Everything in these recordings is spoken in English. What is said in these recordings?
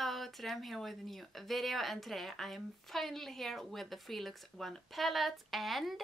Hello, today I'm here with a new video and today I am finally here with the Free Looks 1 palette and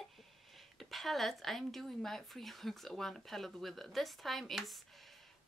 the palette I'm doing my Free Looks 1 palette with this time is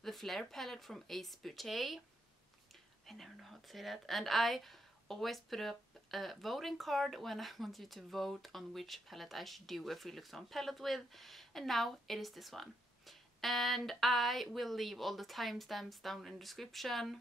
the Flair palette from Ace Beauté. I never know how to say that and I always put up a voting card when I want you to vote on which palette I should do a Free Looks 1 palette with and now it is this one. And I will leave all the timestamps down in the description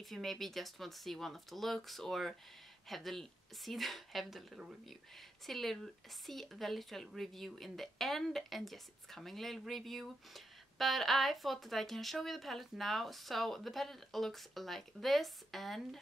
if you maybe just want to see one of the looks or have the see the, have the little review. See little see the little review in the end and yes it's coming little review. But I thought that I can show you the palette now. So the palette looks like this and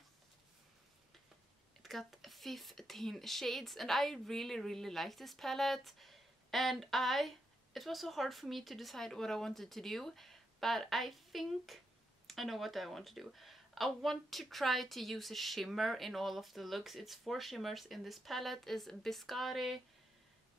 it got 15 shades and I really really like this palette. And I it was so hard for me to decide what I wanted to do but I think I know what I want to do. I want to try to use a shimmer in all of the looks. It's four shimmers in this palette. is Biscotti,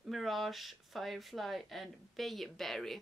Mirage, Firefly and Bayberry.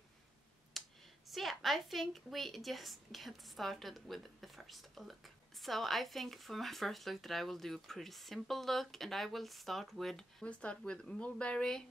So yeah, I think we just get started with the first look. So I think for my first look that I will do a pretty simple look and I will start with we'll start with Mulberry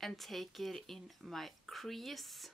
and take it in my crease.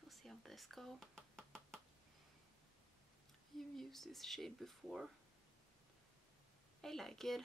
We'll see how this go. Used this shade before. I like it. I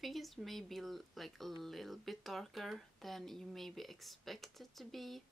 think it's maybe like a little bit darker than you maybe expect it to be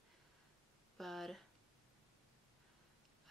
but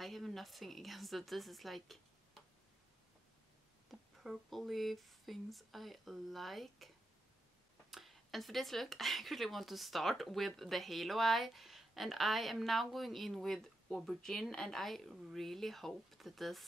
I have nothing against it. This is like the purpley things I like. And for this look, I actually want to start with the halo eye. And I am now going in with aubergine and I really hope that this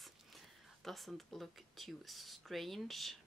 doesn't look too strange.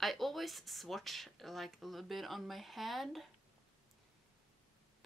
I always swatch like a little bit on my hand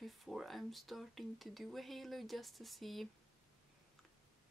before I'm starting to do a halo just to see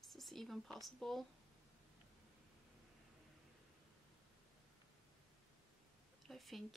is this is even possible. I think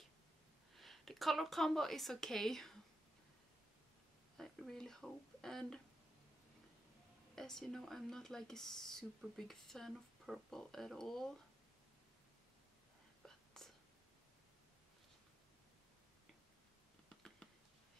the color combo is okay. I really hope. And as you know I'm not like a super big fan of purple at all. But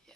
yeah.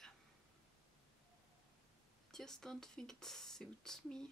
I just don't think it suits me.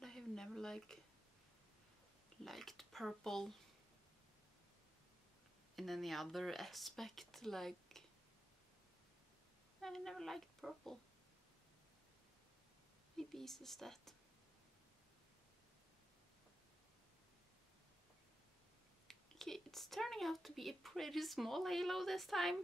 And I have never like liked purple in any other aspect like I never liked purple. Maybe it's just that. Okay it's turning out to be a pretty small halo this time.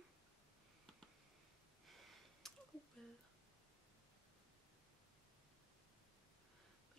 Oh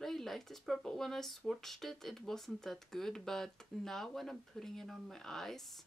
I like this purple. When I swatched it it wasn't that good but now when I'm putting it on my eyes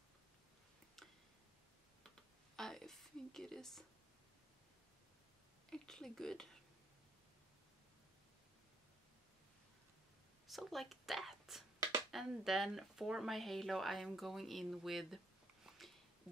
I think it is actually good. So like that. And then for my halo I am going in with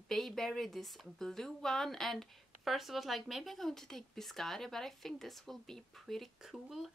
Bayberry, this blue one. And first I was like, maybe I'm going to take Biscotti, but I think this will be pretty cool.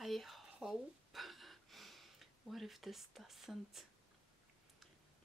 I hope. what if this doesn't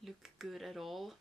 look good at all?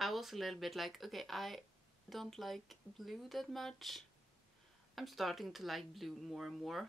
I was a little bit like, okay, I don't like blue that much. I'm starting to like blue more and more.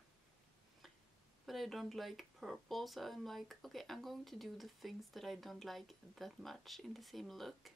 But I don't like purple, so I'm like, okay, I'm going to do the things that I don't like that much in the same look.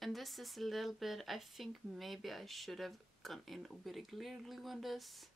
And this is a little bit, I think maybe I should have gone in with a clear glue on this.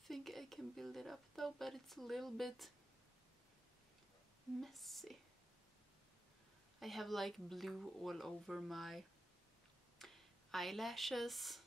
I think I can build it up though, but it's a little bit messy. I have like blue all over my eyelashes.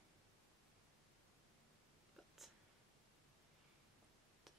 But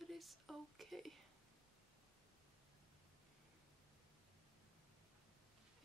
that is okay.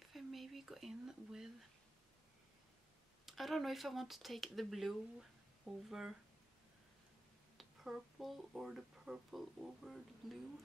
If I maybe go in with I don't know if I want to take the blue over the purple or the purple over the blue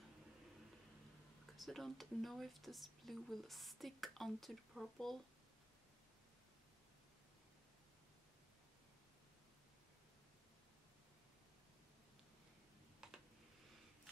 I don't know if this blue will stick onto the purple.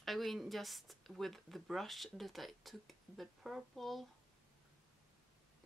I in just with the brush that I took the purple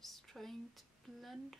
just trying to blend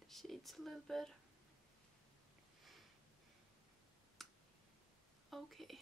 the shades a little bit okay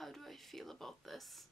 how do I feel about this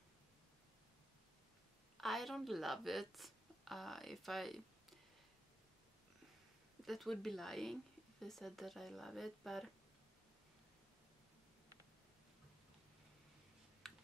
I don't love it uh, if I that would be lying if I said that I love it but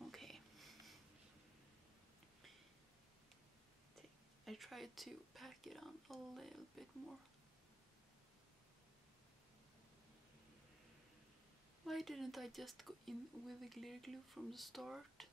Okay. I tried to pack it on a little bit more. Why didn't I just go in with the glitter glue from the start?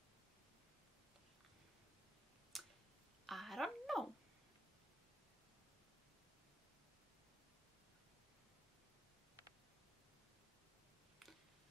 I don't know.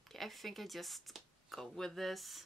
Okay, I think I just go with this.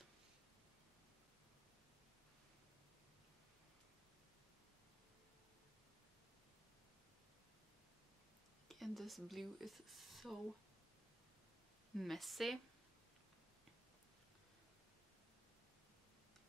and this blue is so messy.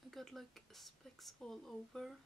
I got like specks all over.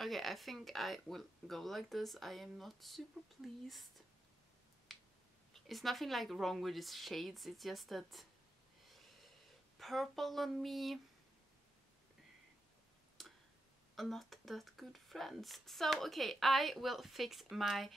Okay, I think I will go like this. I am not super pleased. It's nothing like wrong with these shades, it's just that purple on me are not that good friends. So, okay, I will fix my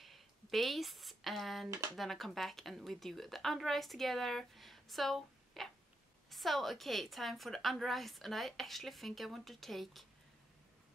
base and then I come back and we do the under eyes together. So yeah. So okay, time for the under eyes and I actually think I want to take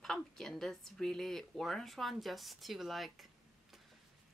pumpkin, this really orange one, just to like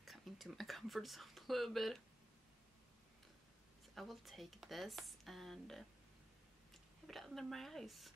come into my comfort zone a little bit. So I will take this and have it under my eyes.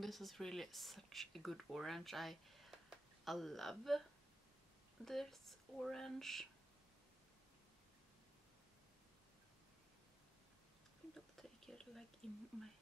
And this is really such a good orange. I I love this orange. I'll take it like in my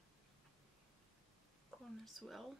corner as well.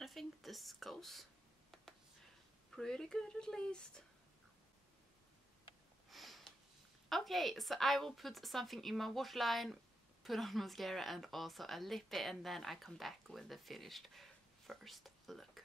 I think this goes pretty good at least. Okay, so I will put something in my waterline put on mascara and also a lippy and then I come back with the finished first look.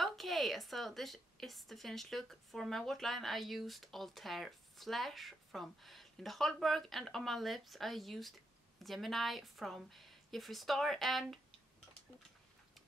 Okay, so this is the finished look. For my waterline I used Altair Flash from Linda Hallberg and on my lips I used Gemini from Jeffree Star and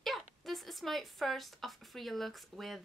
yeah, this is my first of three looks with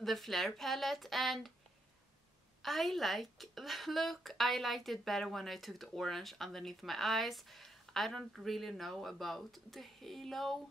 the Flair palette and I like the look. I liked it better when I took the orange underneath my eyes. I don't really know about the halo.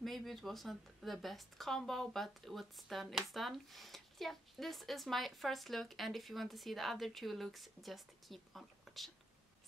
Maybe it wasn't the best combo, but what's done is done. But yeah, this is my first look and if you want to see the other two looks, just keep on watching.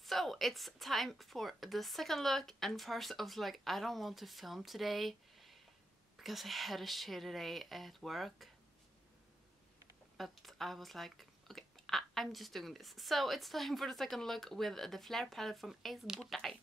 So it's time for the second look and first I was like, I don't want to film today because I had a shitty day at work but I was like, okay, I I'm just doing this. So it's time for the second look with the Flair palette from Ace Beauté.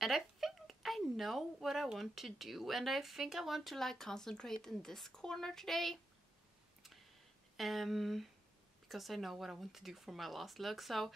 And I think I know what I want to do and I think I want to like concentrate in this corner today. Um, because I know what I want to do for my last look. So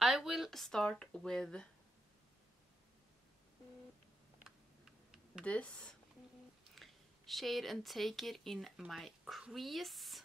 I will start with this shade and take it in my crease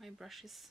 my brushes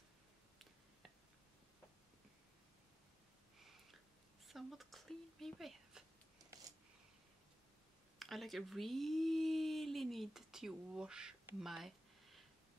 somewhat clean. Maybe I have. I like really need to wash my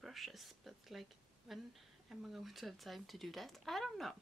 brushes, but like when am I going to have time to do that? I don't know.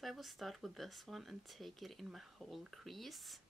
So I will start with this one and take it in my whole crease.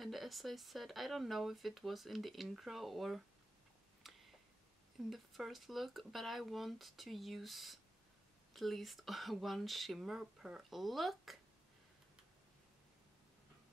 And as I said, I don't know if it was in the intro or in the first look, but I want to use at least one shimmer per look.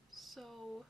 So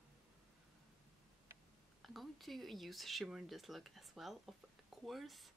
I'm going to use shimmer in this look as well, of course.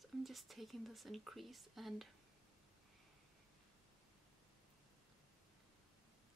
So I'm just taking this in crease and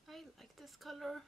I like this color.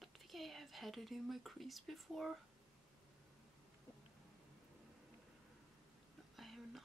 I don't think I have had it in my crease before. No, I have not.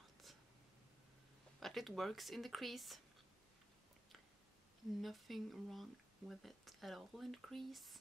But it works in the crease. Nothing wrong with it at all in the crease.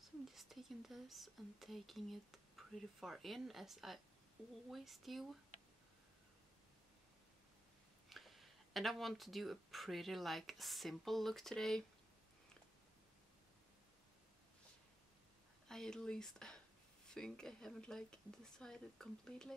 So I'm just taking this and taking it pretty far in as I always do. And I want to do a pretty like simple look today. I at least think I haven't like decided completely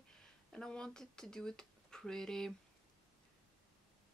and I wanted to do it pretty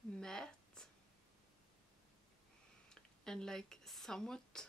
matte and like somewhat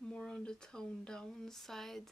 more on the tone down side.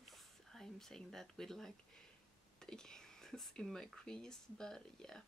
I'm saying that with like taking this in my crease but yeah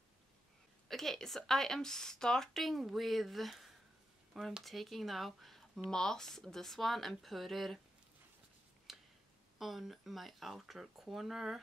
Okay, so I am starting with, or I'm taking now, Moss, this one, and put it on my outer corner.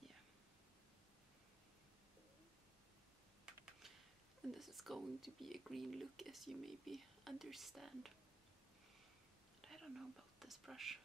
Yeah. And this is going to be a green look, as you maybe understand. But I don't know about this brush.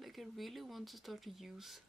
Like I really want to start to use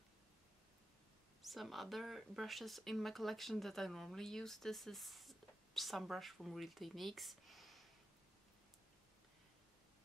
some other brushes in my collection that I normally use. This is some brush from Real Techniques.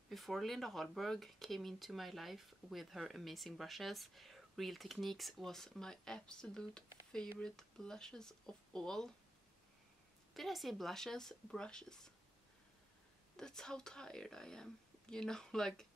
Before Linda Hallberg came into my life with her amazing brushes, Real Techniques was my absolute favorite blushes of all. Did I say blushes? Brushes. That's how tired I am. You know, like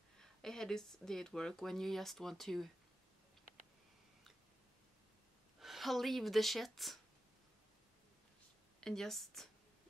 I had this day at work when you just want to leave the shit and just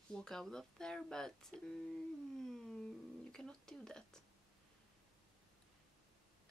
walk out of there, but mm, you cannot do that.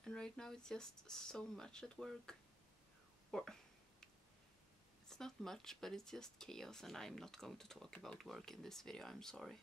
And right now it's just so much at work. Or not much, but it's just chaos and I'm not going to talk about work in this video, I'm sorry.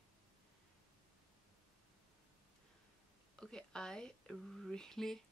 Okay, I really,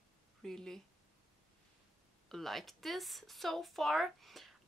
really like this so far.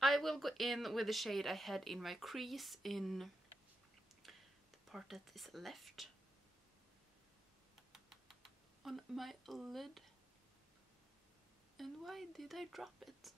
I will go in with the shade I had in my crease in the part that is left on my lid. And why did I drop it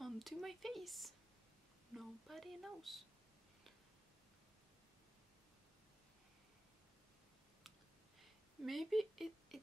Um, onto my face? Nobody knows. Maybe it, it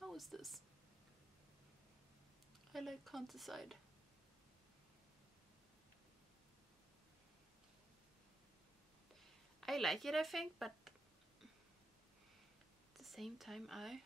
how is this? I like can't decide. I like it I think but at the same time I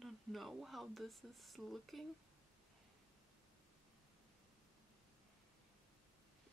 don't know how this is looking.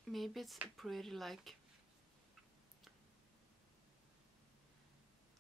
Maybe it's a pretty like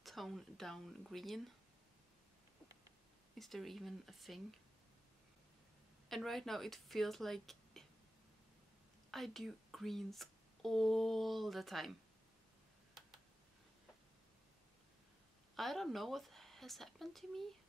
toned down green. Is there even a thing? And right now it feels like I do greens all the time. I don't know what has happened to me.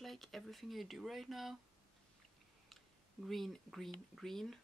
It's like everything I do right now. Green, green, green.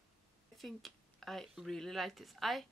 I think I really like this. I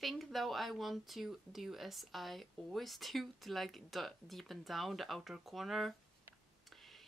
think though I want to do as I always do to like deepen down the outer corner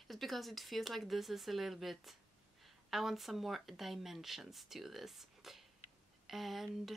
is because it feels like this is a little bit I want some more dimensions to this and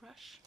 brush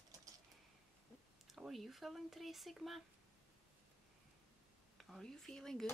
how are you feeling today Sigma are you feeling good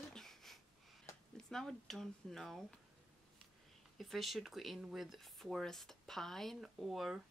it's now I don't know if I should go in with forest pine or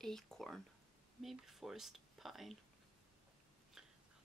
acorn. Maybe forest pine.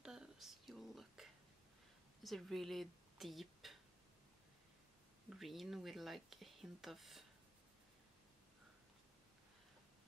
How does you look? Is it really deep green with like a hint of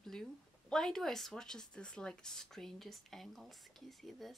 blue? Why do I swatch this like strangest angles? Can you see this?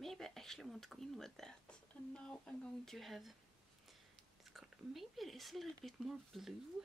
Maybe I actually want to go in with that. And now I'm going to have this color. Maybe it is a little bit more blue.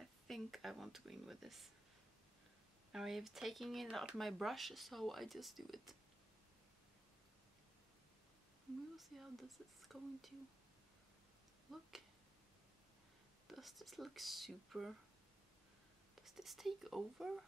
I think I want to go in with this. Now I have taken it out of my brush, so I just do it. We'll see how this is going to look. Does this look super? Does this take over?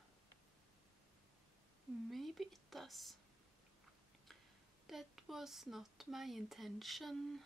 Maybe it does. That was not my intention.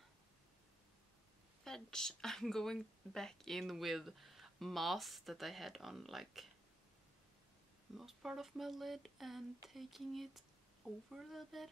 Veg. I'm going back in with moss that I had on like most part of my lid and taking it over a little bit.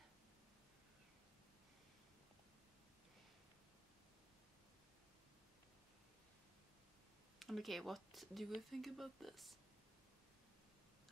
Okay, what do we think about this?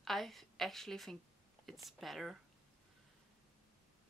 I actually think it's better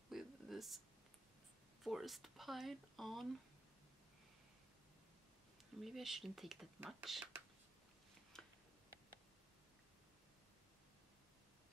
with this forest pine on. Maybe I shouldn't take that much.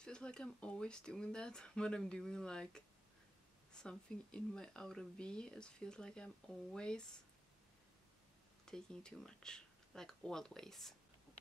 Feels like I'm always doing that when I'm doing like something in my outer V. It feels like I'm always taking too much, like always.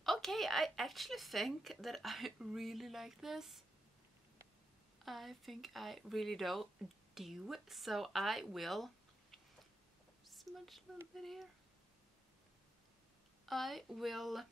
Okay, I actually think that I really like this. I think I really don't do so I will smudge a little bit here. I will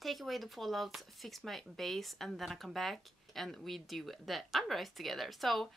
take away the fallouts fix my base and then I come back and we do the under eyes together. So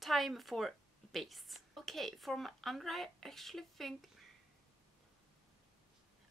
time for base. Okay for my under eye I actually think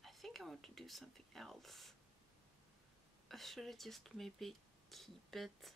I think I want to do something else. Should I just maybe keep it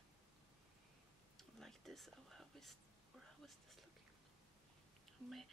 like this. Oh, how is or how is this looking?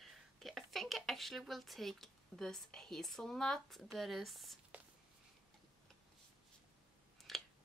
Okay, I think I actually will take this hazelnut that is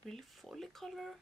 really folly color.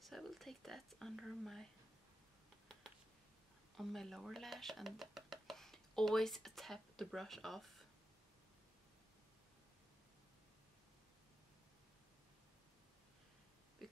So I will take that under my on my lower lash and always tap the brush off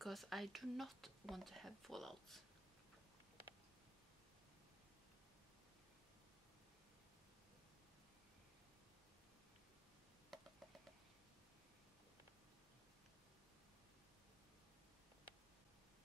because I do not want to have fallouts.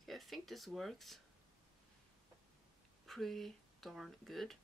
Okay, I think this works pretty darn good.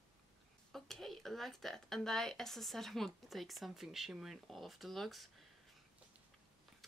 Okay, I like that. And I, as I said, I want to take something shimmery in all of the looks.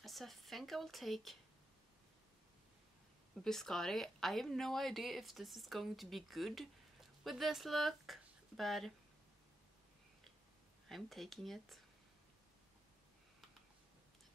So I think I will take biscotti. I have no idea if this is going to be good with this look, but I'm taking it.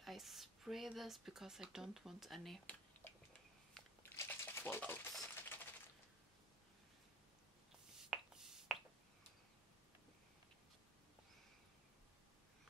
I spray this because I don't want any fallouts.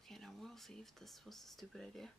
Okay, now we'll see if this was a stupid idea.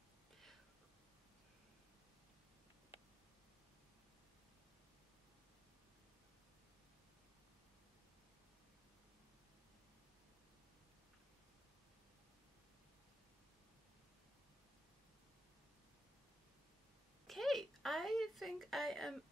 I think I am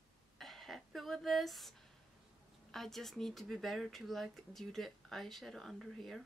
happy with this. I just need to be better to like do the eyeshadow under here.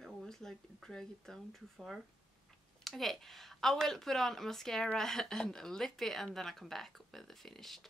I always like drag it down too far. Okay, I will put on mascara and a lippy and then I come back with the finished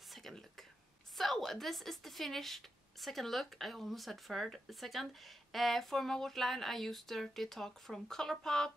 second look. So this is the finished second look. I almost said third second. Uh, for my waterline I used Dirty Talk from Colourpop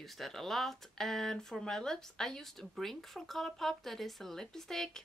use that a lot. And for my lips, I used Brink from Colourpop, that is a lipstick.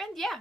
And yeah,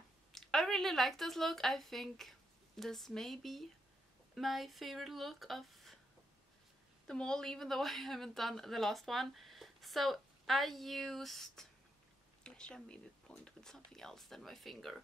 I really like this look. I think this may be my favorite look of them all, even though I haven't done the last one. So I used... I should maybe point with something else than my finger.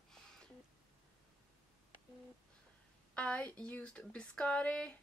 I used Biscotti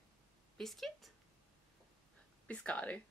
Biscuit biscotti.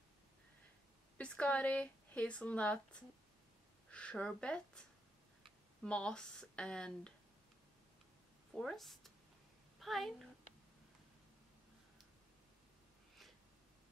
Biscotti, hazelnut, sherbet, moss, and forest pine.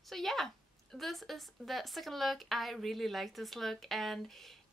So yeah, this is the second look. I really like this look and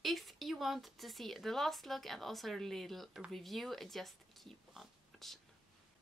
if you want to see the last look and also a little review, just keep on watching.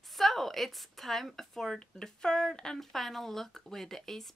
So it's time for the third and final look with the Ace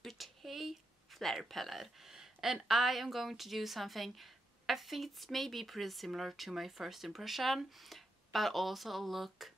Flair Palette. And I am going to do something, I think it's maybe pretty similar to my first impression, but also a look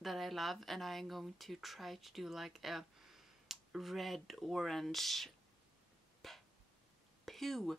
that I love and I am going to try to do like a red orange poo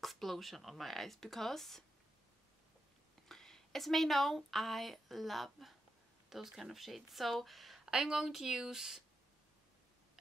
explosion on my eyes because as you may know I love those kind of shades so I'm going to use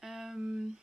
um,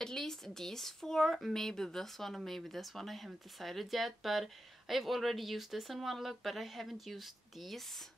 at least these four maybe this one or maybe this one I haven't decided yet but I've already used this in one look but I haven't used these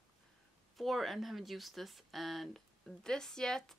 four and haven't used this and this yet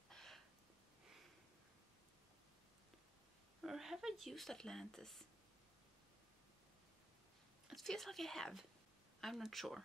Or have I used Atlantis? It feels like I have. I'm not sure.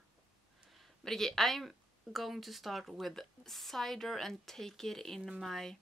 But again, I'm going to start with cider and take it in my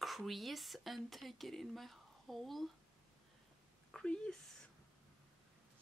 crease and take it in my whole crease.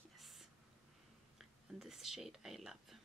Yes. And this shade I love.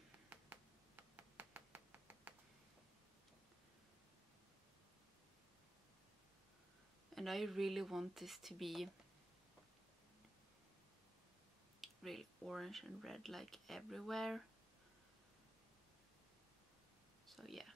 and I really want this to be really orange and red like everywhere so yeah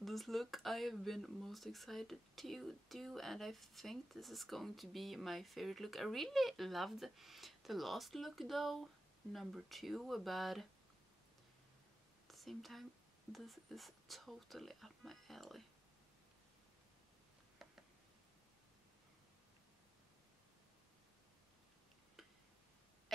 this look I have been most excited to do and I think this is going to be my favorite look. I really loved the last look though, number two, but at the same time this is totally up my alley.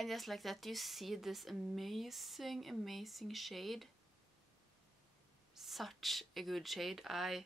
and just like that you see this amazing amazing shade such a good shade. I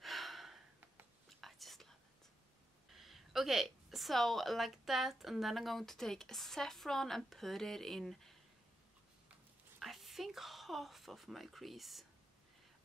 I just love it. Okay so like that and then I'm going to take saffron and put it in I think half of my crease.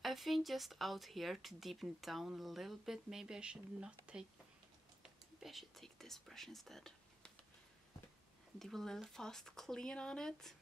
I think just out here to deepen it down a little bit. Maybe I should not take maybe I should take this brush instead. Do a little fast clean on it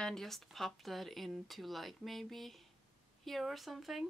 and just pop that into like maybe here or something.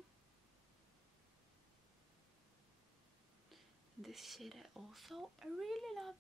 This shade I also I really love.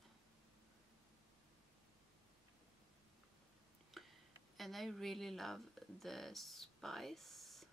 And I really love the spice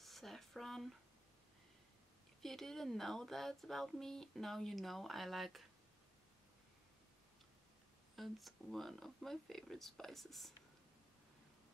saffron. If you didn't know that about me now you know I like it's one of my favorite spices.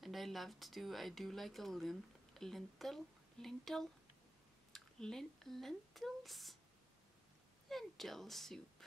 And I love to do, I do like a lin, lintel, lintel, lin, lentils? Lentil soup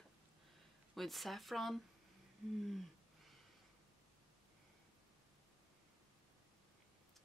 with saffron. Mm.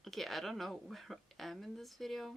Okay, I don't know where I am in this video.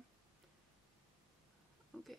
Okay.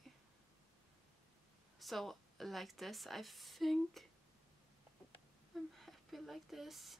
So, like this, I think I'm happy like this.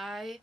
I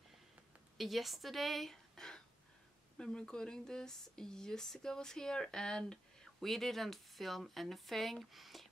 yesterday I'm recording this Jessica was here and we didn't film anything.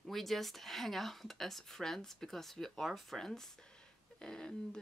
We just hang out as friends because we are friends and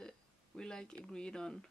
we like agreed on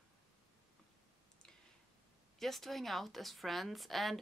just to hang out as friends and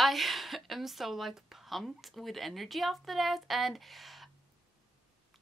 I am so like pumped with energy after that and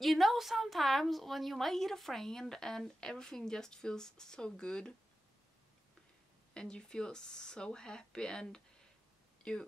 you know sometimes when you meet a friend and everything just feels so good and you feel so happy and you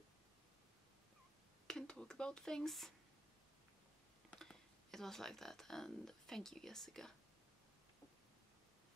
can talk about things it was like that and thank you Jessica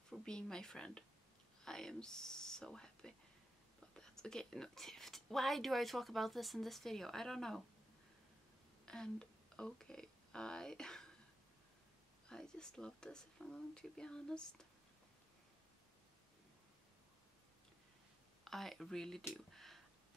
for being my friend I am so happy But that's Okay, no, why do I talk about this in this video? I don't know. And okay, I I just love this if I'm going to be honest. I really do.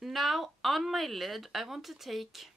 Now on my lid I want to take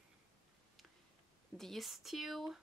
these two.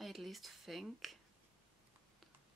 I at least think.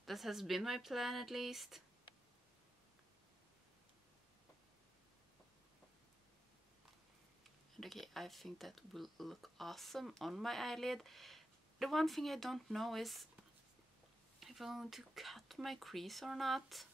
That has been my plan at least. Okay, I think that will look awesome on my eyelid. The one thing I don't know is if I'm going to cut my crease or not.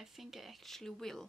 I think I actually will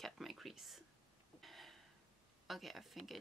cut my crease. Okay, I think I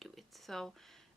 do it. So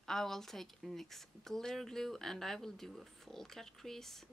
I will take NYX Glitter Glue and I will do a full cut crease.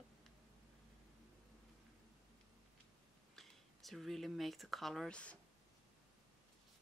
To really make the colors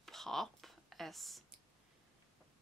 pop as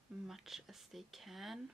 much as they can.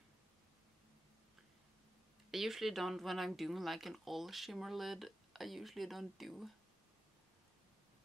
I usually don't, when I'm doing like an all shimmer lid, I usually don't do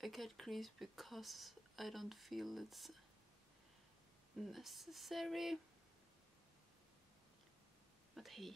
a cut crease because I don't feel it's necessary. But hey,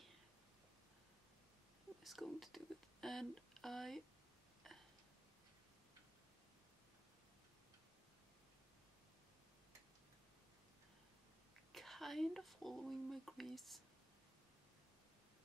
I'm just going to do it and I kind of following my crease.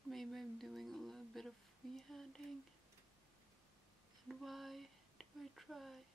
Maybe I'm doing a little bit of freehanding. And why do I try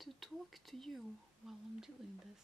to talk to you while I'm doing this?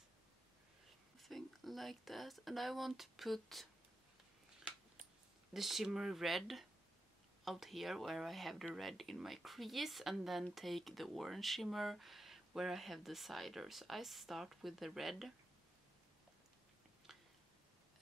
Thing like that. And I want to put the shimmery red out here where I have the red in my crease and then take the orange shimmer where I have the cider. So I start with the red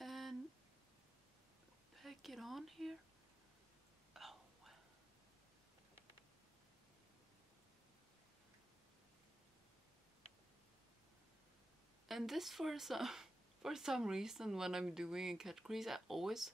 and it on here. Oh. And this for some for some reason when I'm doing a cut crease I always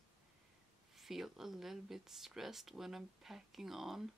feel a little bit stressed when I'm packing on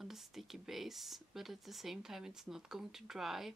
on the sticky base but at the same time it's not going to dry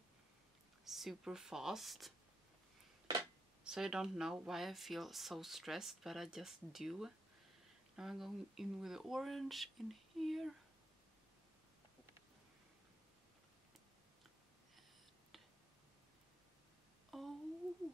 super fast so I don't know why I feel so stressed, but I just do. Now I'm going in with the orange in here. And oh,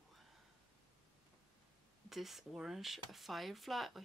this orange firefly. Oh,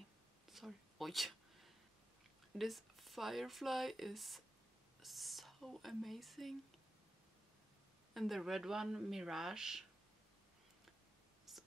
sorry. Oh, this firefly is so amazing. And the red one, Mirage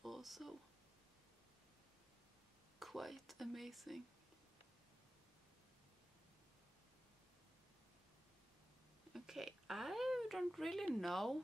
also quite amazing. Okay, I don't really know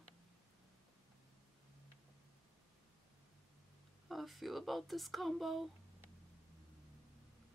how I feel about this combo.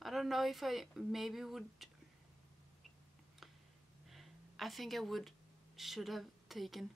I don't know if I maybe would I think I would should have taken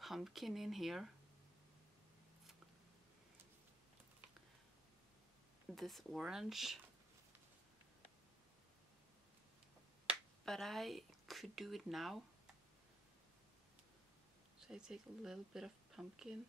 pumpkin in here this orange. But I could do it now. So I take a little bit of pumpkin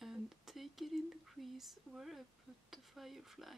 and take it in the crease where I put the firefly.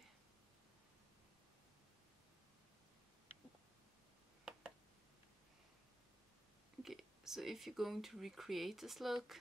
Okay so if you're going to recreate this look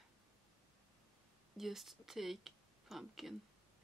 just take pumpkin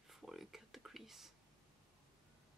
before you cut the crease.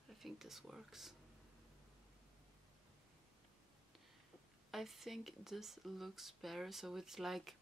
I think this works. I think this looks better so it's like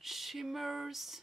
shimmers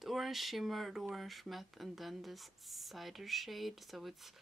the orange shimmer, the orange matte and then this cider shade so it's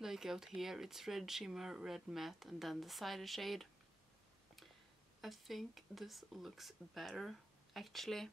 like out here it's red shimmer, red matte and then the cider shade. I think this looks better actually.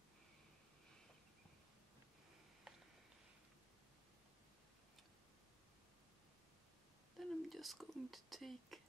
Just going to take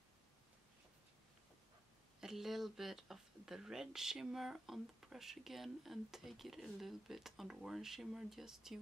a little bit of the red shimmer on the brush again and take it a little bit on the orange shimmer just to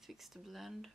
fix the blend.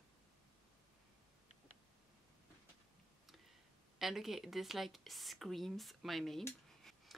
And okay, this like screams my name.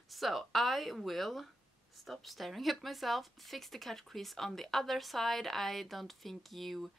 So I will stop staring at myself, fix the cut crease on the other side. I don't think you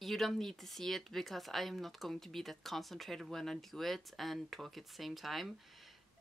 you don't need to see it because I am not going to be that concentrated when I do it and talk at the same time.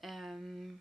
Um,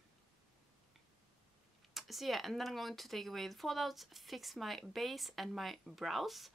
so yeah, and then I'm going to take away the fallouts, fix my base and my brows,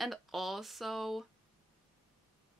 and also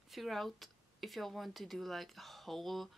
figure out if I want to do like a whole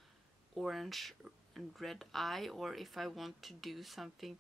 orange and red eye or if I want to do something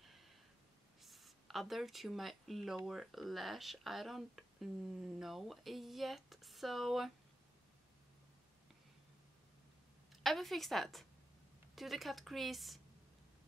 other to my lower lash. I don't know yet, so I will fix that. Do the cut crease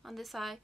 on this eye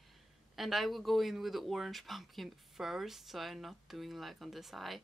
and I will go in with the orange pumpkin first so I'm not doing like on this eye.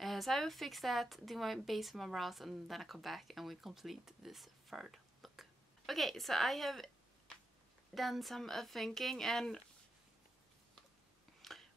Uh, so I will fix that, do my base of my brows and then I come back and we complete this third look. Okay, so I have done some uh, thinking and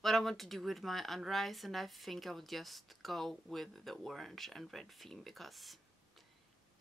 what I want to do with my under eyes and I think I will just go with the orange and red theme because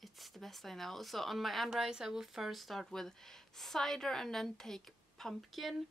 it's the best I know. So on my under eyes I will first start with cider and then take pumpkin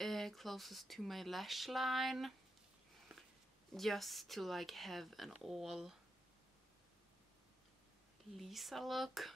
uh, closest to my lash line just to like have an all Lisa look.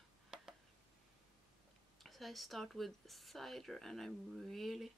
So I start with cider and I'm really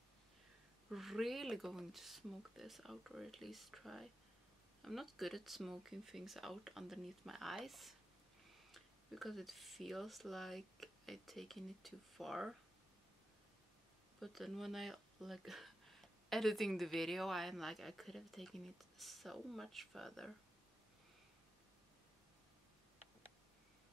really going to smoke this out or at least try. I'm not good at smoking things out underneath my eyes because it feels like I've taken it too far. But then when I like editing the video I'm like I could have taken it so much further.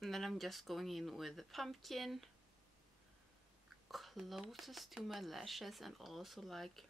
And then I'm just going in with the pumpkin closest to my lashes and also like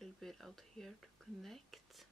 a little bit out here to connect.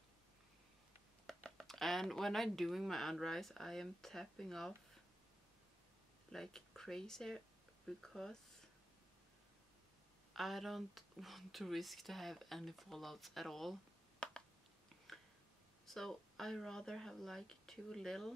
And when I'm doing my under eyes I am tapping off like crazy because I don't want to risk to have any fallouts at all. So I rather have like too little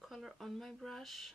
color on my brush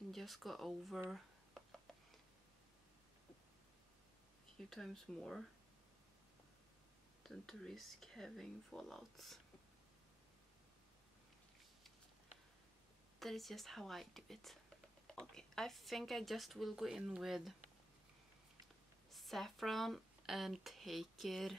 and just go over a few times more to risk having fallouts. That is just how I do it. Okay, I think I just will go in with saffron and take it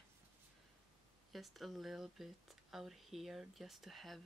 just a little bit out here just to have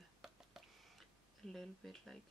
a little bit like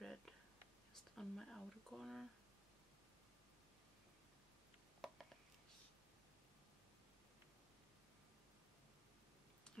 red on my outer corner.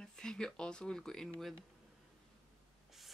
I think I also will go in with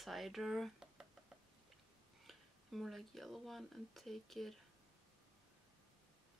cider, more like yellow one, and take it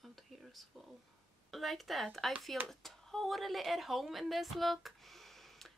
out here as well. Like that, I feel totally at home in this look.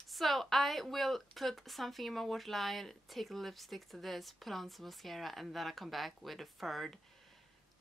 So I will put something in my waterline, take a lipstick to this, put on some mascara and then I come back with a third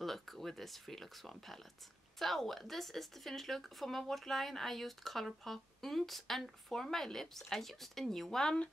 look with this Free Looks One palette. So this is the finished look. For my waterline I used Colourpop Untz and for my lips I used a new one.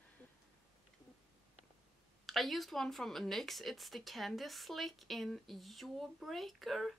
I used one from NYX, it's the Candy Slick in Jawbreaker.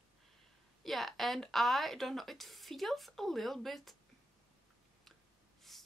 Yeah, and I don't know, it feels a little bit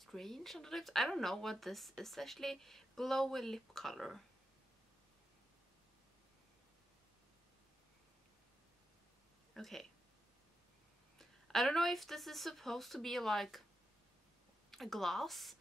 strange on the lips. I don't know what this is actually. Glowy lip color. Okay. I don't know if this is supposed to be like a glass,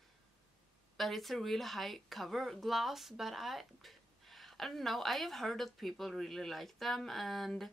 but it's a really high cover glass, but I I don't know, I have heard that people really like them and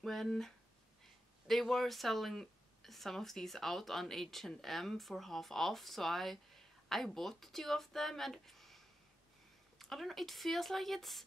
when they were selling some of these out on H&M for half off so I I bought two of them and I don't know it feels like it's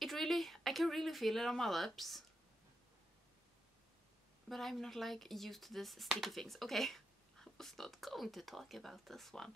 it really I can really feel it on my lips. But I'm not like used to this sticky things. Okay I was not going to talk about this one.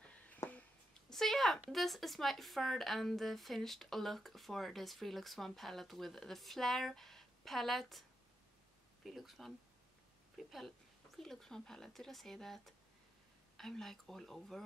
So yeah this is my third and finished look for this Free Looks One palette with the Flair palette. Free Looks One free palette Free Looks One palette. Did I say that? I'm like all over.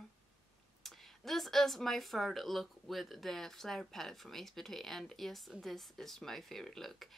This is my third look with the Flair palette from Ace Beauté and yes, this is my favorite look.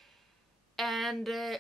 and uh,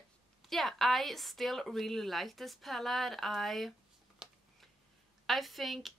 yeah I still really like this palette I I think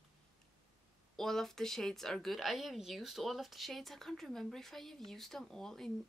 all of the shades are good I have used all of the shades I can't remember if I have used them all in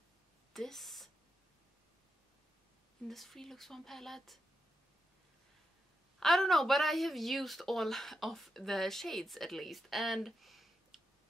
this in this Free Looks One palette I don't know but I have used all of the shades at least and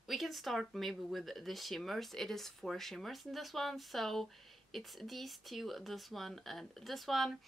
we can start maybe with the shimmers. It is four shimmers in this one so it's these two this one and this one.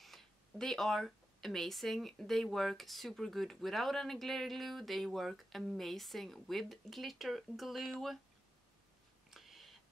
They are amazing. They work super good without any glitter glue. They work amazing with glitter glue.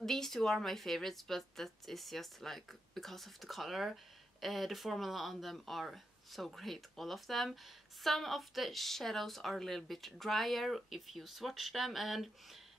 These two are my favorites but that is just like because of the color. Uh, the formula on them are so great all of them some of the shadows are a little bit drier if you swatch them and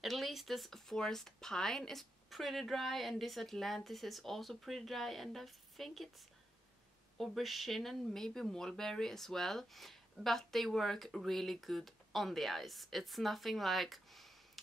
at least this forest pine is pretty dry and this Atlantis is also pretty dry and I think it's aubergine and maybe mulberry as well but they work really good on the eyes. It's nothing like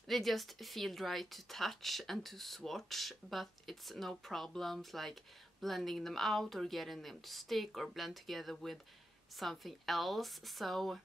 they just feel dry to touch and to swatch but it's no problems like blending them out or getting them to stick or blend together with something else so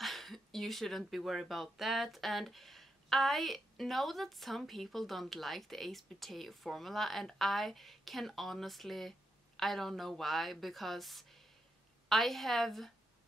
you shouldn't be worried about that and I know that some people don't like the Ace Beauté formula and I can honestly, I don't know why because I have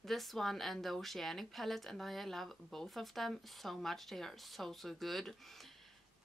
this one and the Oceanic palette and I love both of them so much. They are so so good.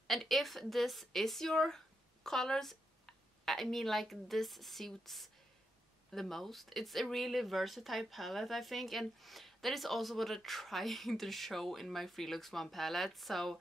And if this is your colors, I mean like this suits the most. It's a really versatile palette I think and that is also what I'm trying to show in my Free Looks One palette. So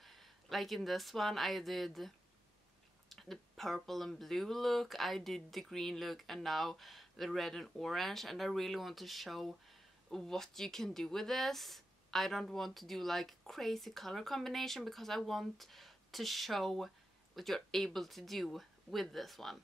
like in this one I did the purple and blue look, I did the green look and now the red and orange and I really want to show what you can do with this. I don't want to do like crazy color combination because I want to show what you're able to do with this one.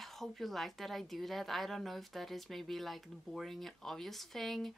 I hope you like that I do that. I don't know if that is maybe like the boring and obvious thing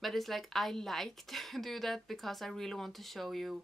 but it's like I like to do that because I really want to show you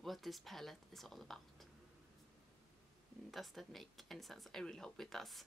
what this palette is all about. Does that make any sense? I really hope it does.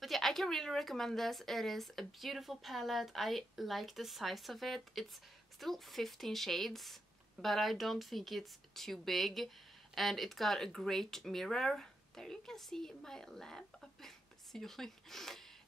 But yeah, I can really recommend this. It is a beautiful palette. I like the size of it. It's still 15 shades, but I don't think it's too big. And it got a great mirror. There you can see my lamp up in the ceiling.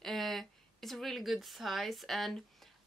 Uh, it's a really good size and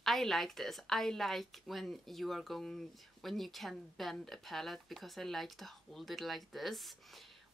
I like this. I like when you are going, when you can bend a palette because I like to hold it like this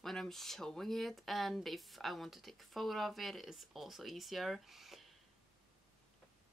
when I'm showing it and if I want to take a photo of it, it's also easier.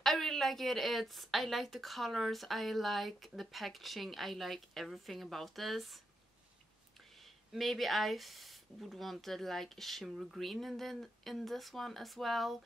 I really like it. It's I like the colors, I like the packaging, I like everything about this. Maybe I would want it like shimmer green in the, in this one as well.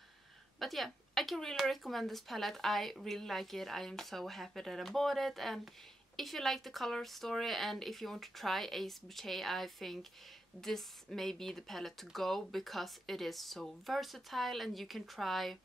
But yeah, I can really recommend this palette. I really like it. I am so happy that I bought it. And if you like the color story and if you want to try Ace Beauté, I think this may be the palette to go because it is so versatile and you can try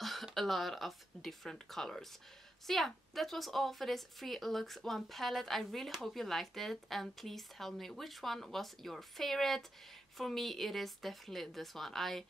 a lot of different colors. So yeah, that was all for this Free Looks One palette. I really hope you liked it and please tell me which one was your favorite. For me it is definitely this one. I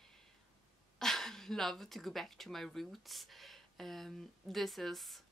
love to go back to my roots. Um, this is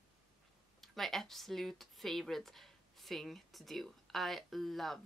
my absolute favorite thing to do. I love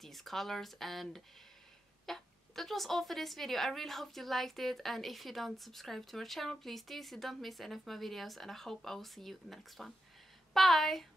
these colors and that was all for this video. I really hope you liked it and if you don't subscribe to my channel, please do so you don't miss any of my videos and I hope I will see you in the next one. Bye!